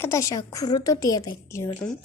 arkadaşlar kurudu diye bekliyorum.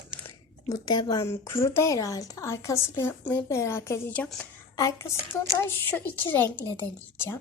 Bu devam kurudu herhalde. Arkasını yapmayı merak edeceğim. Arkasını da şu iki renkle deneyeceğim.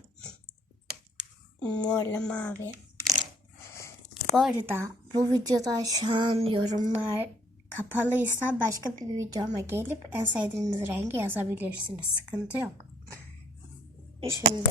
Morla mavi. Bu arada bu videoda şu an yorumlar kapalıysa başka bir videoma gelip en sevdiğiniz rengi yazabilirsiniz. Sıkıntı yok. Şimdi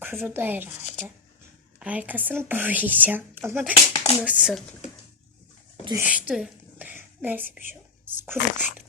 kurudu herhalde. Arkasını boyayacağım. Ama nasıl? Düştü. Neyse bir şey olmaz. Kurumuştu.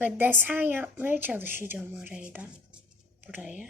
Ve desen yapmaya çalışacağım orayı da. Buraya.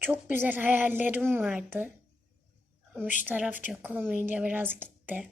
Çok güzel hayallerim vardı. Ama şu taraf çok olmayınca biraz gitti.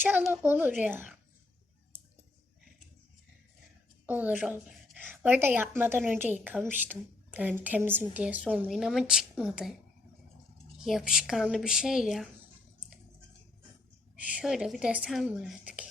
İnşallah olur ya. Olur olur. Orada yapmadan önce yıkamıştım. Yani temiz mi diye sormayın ama çıkmadı. Yapışkanlı bir şey ya. Şöyle bir desen artık.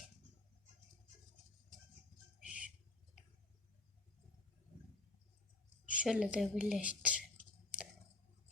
Şöyle de birleştir.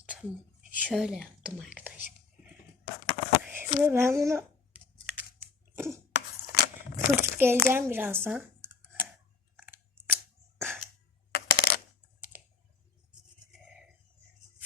Tamam. Şöyle yaptım arkadaşlar. Şimdi ben bunu tutup geleceğim birazdan.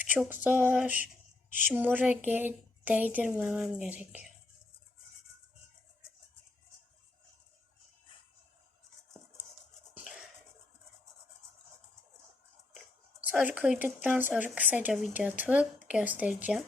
Çok zor. Şu mora değdirmemem gerekiyor. Sonra koyduktan sonra kısaca video atıp göstereceğim.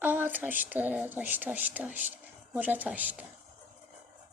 Aa taştı, taş taş taş. Mora taştı.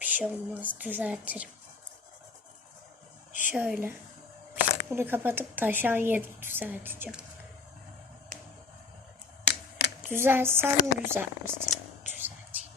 Bir şey olmaz, düzeltirim. Şöyle. İşte bunu kapatıp taşan yeri düzelteceğim. Düzelsem düzeltmiştim. Düzelteyim.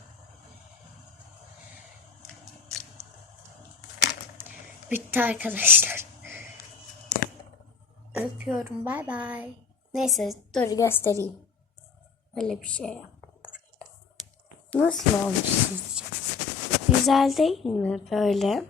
Bitti arkadaşlar. Öpüyorum. Bay bay. Neyse dur göstereyim. Böyle bir şey burada. Nasıl olmuş sizce? Güzel değil mi böyle?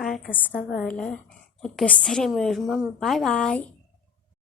Arkası da böyle. Çok gösteremiyorum ama bay bay.